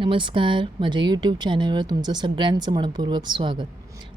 नमस्कार. माझ्या यूट्यूब चॅनलवर तुमचं सगळ्यांचं मनपूर्वक स्वागत.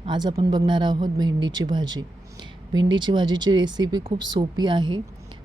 आज आपण बघणार आहोत भेंडीची भाजी. भेंडीची भाजीची रेसिपी खूप सोपी आहे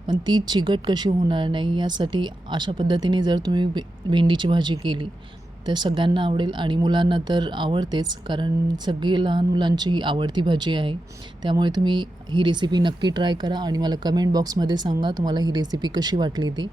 पण ती चिकट कशी होणार नाही यासाठी अशा पद्धतीने जर तुम्ही भेंडीची भाजी केली तर सगळ्यांना आवडेल आणि मुलांना तर आवडतेच कारण सगळी लहान मुलांची ही आवडती भाजी आहे. त्यामुळे तुम्ही ही रेसिपी नक्की ट्राय करा आणि मला कमेंट बॉक्समध्ये सांगा तुम्हाला ही रेसिपी कशी वाटली ती.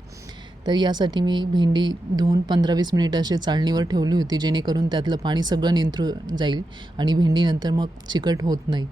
तर यासाठी मी भेंडी धुवून पंधरा वीस मिनिट असे चाळणीवर ठेवली होती जेणेकरून त्यातलं पाणी सगळं निंथरू जाईल आणि भेंडी नंतर मग चिकट होत नाही.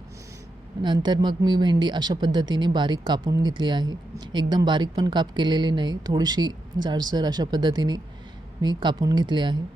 नंतर मग मी भेंडी अशा पद्धतीने बारीक कापून घेतली आहे. एकदम बारीक पण काप केलेली नाही थोडीशी जाडसर अशा पद्धतीने मी कापून घेतली आहे.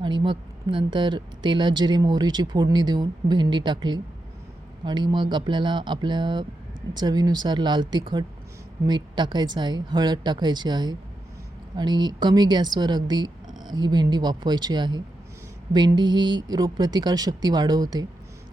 आणि मग नंतर तेलात जिरे मोहरीची फोडणी देऊन भेंडी टाकली. आणि मग आपल्याला आपल्या चवीनुसार लाल तिखट मीठ टाकायचं आहे हळद टाकायची आहे आणि कमी गॅसवर अगदी ही भेंडी वाफवायची आहे. भेंडी ही रोगप्रतिकारशक्ती वाढवते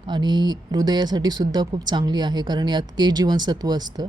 आणि हृदयासाठी सुद्धा खूप चांगली आहे कारण यात के जीवनसत्व असतं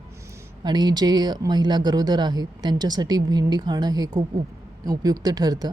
आणि जे महिला गरोदर आहेत त्यांच्यासाठी भेंडी खाणं हे खूप उप उपयुक्त ठरतं.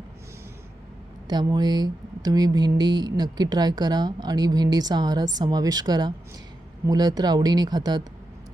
त्यामुळे तुम्ही भेंडी नक्की ट्राय करा आणि भेंडीचा आहारात समावेश करा. मुलं तर आवडीने खातात.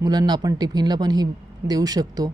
मुलांना आपण टिफिनला पण ही देऊ शकतो.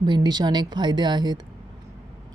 भेंडीचे अनेक फायदे आहेत.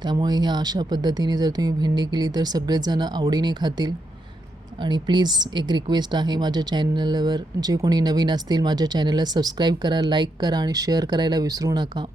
त्यामुळे ह्या अशा पद्धतीने जर तुम्ही भेंडी केली तर सगळेच जण आवडीने खातील. आणि प्लीज एक रिक्वेस्ट आहे माझ्या चॅनलवर जे कोणी नवीन असतील माझ्या चॅनलला सबस्क्राईब करा लाईक करा आणि शेअर करायला विसरू नका.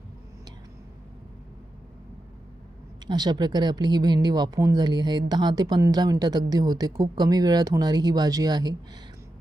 अशा प्रकारे आपली ही भेंडी वाफवून झाली आहे. दहा ते पंधरा मिनटात अगदी होते. खूप कमी वेळात होणारी ही भाजी आहे.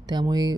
त्यामुळे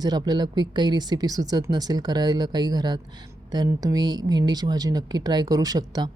जर आपल्याला क्विक काही रेसिपी सुचत नसेल करायला काही घरात तर तुम्ही भेंडीची भाजी नक्की ट्राय करू शकता.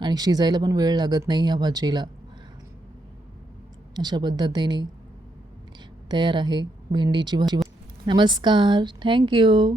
आणि शिजायला पण वेळ लागत नाही ह्या भाजीला. अशा पद्धतीने तयार आहे भेंडीची भाजी. नमस्कार. थँक्यू